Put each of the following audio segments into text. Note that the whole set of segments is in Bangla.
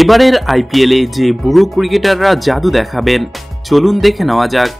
এবারের আইপিএলে যে বুড়ো ক্রিকেটাররা জাদু দেখাবেন, চলুন দেখে নেওয়া যাক।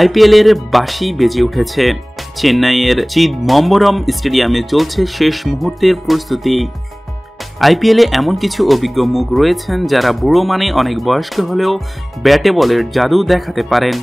আইপিএলের বাসি বেজে উঠেছে। চেন্নাইয়ের চিদ মম্বরম স্টেডিয়ামে চলছে শেষ মুহূর্তের প্রস্তুতি। আইপিএলে এমন কিছু অভিজ্ঞ মুখ রয়েছেন যারা বুড়ো মানে অনেক বয়স্ক হলেও ব্যাটে বলের জাদু দেখাতে পারেন।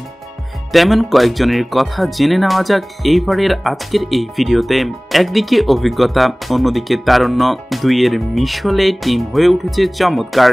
তেমন কয়েকজনের কথা জেনে নেওয়া যাক এইবারের আজকের এই ভিডিওতে। একদিকে অভিজ্ঞতা, অন্যদিকে তারণ্য, দুইয়ের মিশলে টিম হয়ে উঠেছে চমৎকার।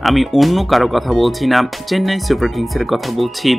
আমি অন্য কারও কথা বলছি না, চেন্নাই সুপার কিংসের কথা বলছি।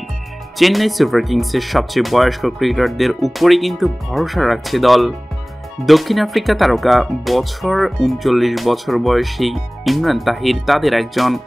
চেন্নাই সুপার কিংসের সবচেয়ে বয়স্ক ক্রিকেটারদের উপরে কিন্তু ভরসা রাখছে দল। দক্ষিণ আফ্রিকা তারকা, বছর উনচল্লিশ বছর বয়সী ইমরান তাহির তাদের একজন।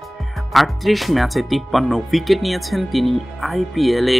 আটত্রিশ ম্যাচে তিপ্পান্ন উইকেট নিয়েছেন তিনি আইপিএলে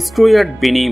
স্ট্রোয়ার্ড বেনি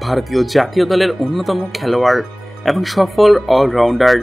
ভারতীয় জাতীয় দলের অন্যতম খেলোয়াড় এবং সফল অলরাউন্ডার।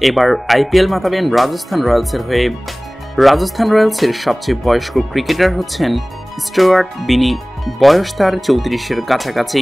এবার আইপিএল মাতাবেন রাজস্থান রয়্যালসের হয়ে। রাজস্থান রয়্যালসের সবচেয়ে বয়স্ক ক্রিকেটার হচ্ছেন স্টুয়ার্ট বিনি, বয়স তার চৌত্রিশের কাছাকাছি।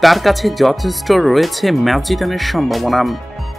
তার কাছে যথেষ্ট রয়েছে ম্যাচ জিতানোর সম্ভাবনা।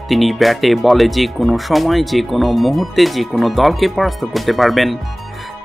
তিনি ব্যাটে বলে যে কোনো সময়, যে কোনো মুহূর্তে, যে কোনো দলকে পরাস্ত করতে পারবেন।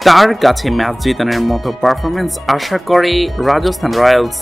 তার কাছে ম্যাচ জিতানোর মতো পারফরমেন্স আশা করে রাজস্থান রয়্যালস।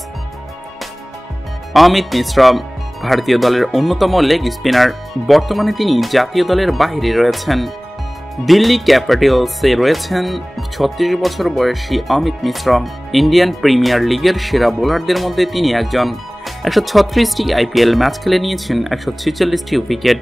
অমিত মিশ্র ভারতীয় দলের অন্যতম লেগ স্পিনার বর্তমানে তিনি জাতীয় দলের বাহিরে রয়েছেন। দিল্লি ক্যাপিটালসে রয়েছেন ছত্রিশ বছর বয়সী অমিত মিশ্র। ইন্ডিয়ান প্রিমিয়ার লিগের সেরা বোলারদের মধ্যে তিনি একজন। একশো ছত্রিশটি আইপিএল ম্যাচ খেলে নিয়েছেন একশো ছেচল্লিশটি উইকেট।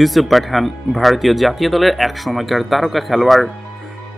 ইউসুফ পাঠান ভারতীয় জাতীয় দলের এক সময়কার তারকা খেলোয়াড়।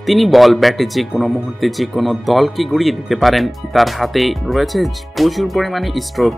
তিনি বল ব্যাটে যে কোনো মুহূর্তে যে কোনো দলকে গড়িয়ে দিতে পারেন, তার হাতে রয়েছে প্রচুর পরিমাণে স্ট্রোক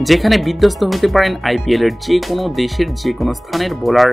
যেখানে বিধ্বস্ত হতে পারেন আইপিএলের যে কোনো দেশের যে কোনো স্থানের বোলার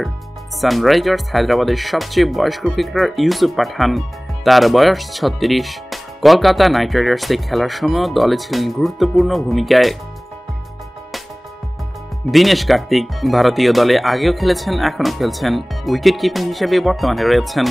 সানরাইজার্স হায়দ্রাবাদের সবচেয়ে বয়স্ক ক্রিকেটার ইউসুফ পাঠান, তার বয়স ছত্রিশ। কলকাতা নাইট রাইডার্সে খেলার সময় দলে ছিলেন গুরুত্বপূর্ণ ভূমিকায়। দীনেশ কার্তিক, ভারতীয় দলে আগেও খেলেছেন, এখনও খেলছেন। উইকেট কিপিং হিসেবে বর্তমানে রয়েছেন।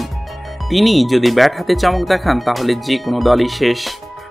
তিনি যদি ব্যাট হাতে চমক দেখান, তাহলে যে কোনো দলই শেষ।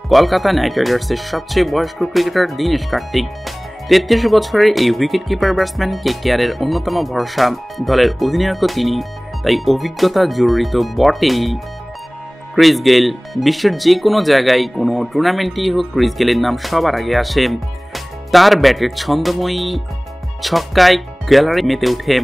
কলকাতা নাইট রাইডার্সের সবচেয়ে বয়স্ক ক্রিকেটার দীনেশ কার্তিক। তেত্রিশ বছরের এই উইকেট কিপার ব্যাটসম্যান কে কেয়ারের অন্যতম ভরসা। দলের অধিনায়কও তিনি। তাই অভিজ্ঞতা জরুরি তো বটেই। ক্রিস গেল বিশ্বের যে কোনো জায়গায় কোনো টুর্নামেন্টই হোক, ক্রিস গেলের নাম সবার আগে আসে। তার ব্যাটের ছন্দময়ী ছক্কায় গ্যালারি মেতে উঠে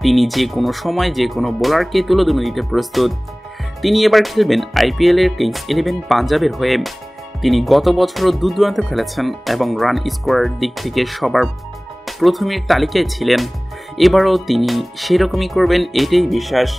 তিনি যে কোনো সময় যে কোনো বোলারকে তুলোধুনো দিতে প্রস্তুত। তিনি এবার খেলবেন আইপিএলের কিংস ইলেভেন পাঞ্জাবের হয়ে। তিনি গত বছরও দুর্দান্ত খেলেছেন এবং রান স্কোয়ার দিক থেকে সবার প্রথমের তালিকায় ছিলেন। এবারও তিনি সেরকমই করবেন এটাই বিশ্বাস।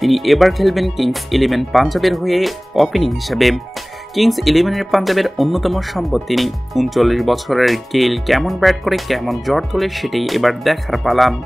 তিনি এবার খেলবেন কিংস ইলেভেন পাঞ্জাবের হয়ে ওপেনিং হিসেবে। কিংস ইলেভেনের পাঞ্জাবের অন্যতম সম্পদ তিনি। উনচল্লিশ বছরের গেল কেমন ব্যাট করে, কেমন জ্বর তোলে সেটাই এবার দেখার পালাম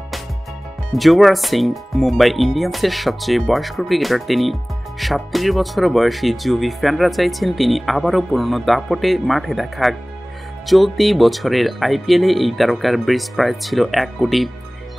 যুবরাজ সিং, মুম্বাই ইন্ডিয়ান্সের সবচেয়ে বয়স্ক ক্রিকেটার তিনি। সাতত্রিশ বছর বয়সী জুভি ফ্যানরা চাইছেন তিনি আবারও পুরনো দাপটে মাঠে দেখাক চলতি বছরের আইপিএলে এই তারকার ব্রিজ প্রাইজ ছিল এক কোটি।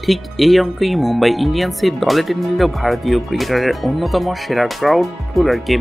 ঠিক এই অঙ্কেই মুম্বাই ইন্ডিয়ান্সের দলে টেনে নিল ভারতীয় ক্রিকেটারের অন্যতম সেরা ক্রাউড পুলারকে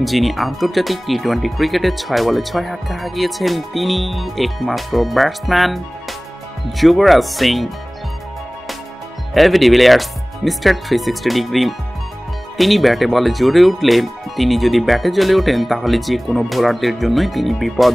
যিনি আন্তর্জাতিক টি টোয়েন্টি ক্রিকেটে ছয় বলে ছয় হাক্কা হারিয়েছেন তিনি একমাত্র batsman Yuvraj Singh. AB de Villiers mister three sixty degree তিনি ব্যাটে বলে জ্বলে উঠলে তিনি যদি ব্যাটে জ্বলে ওঠেন, তাহলে যে কোনো বোলারদের জন্যই তিনি বিপদ।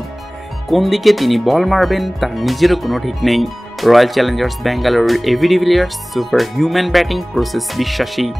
কোন দিকে তিনি বল মারবেন, তার নিজেরও কোনো ঠিক নেই। রয়্যাল চ্যালেঞ্জার্স ব্যাঙ্গালোরের AB de Villiers super human batting process বিশ্বাসী।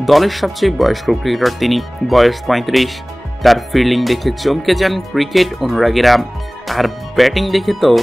দলের সবচেয়ে বয়স্ক ক্রিকেটার তিনি, বয়স পঁয়ত্রিশ। তার ফিল্ডিং দেখে চমকে যান ক্রিকেট অনুরাগীরা। আর ব্যাটিং দেখে তো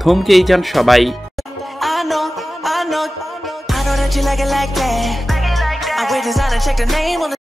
থমকেই যান সবাই। Check the name on the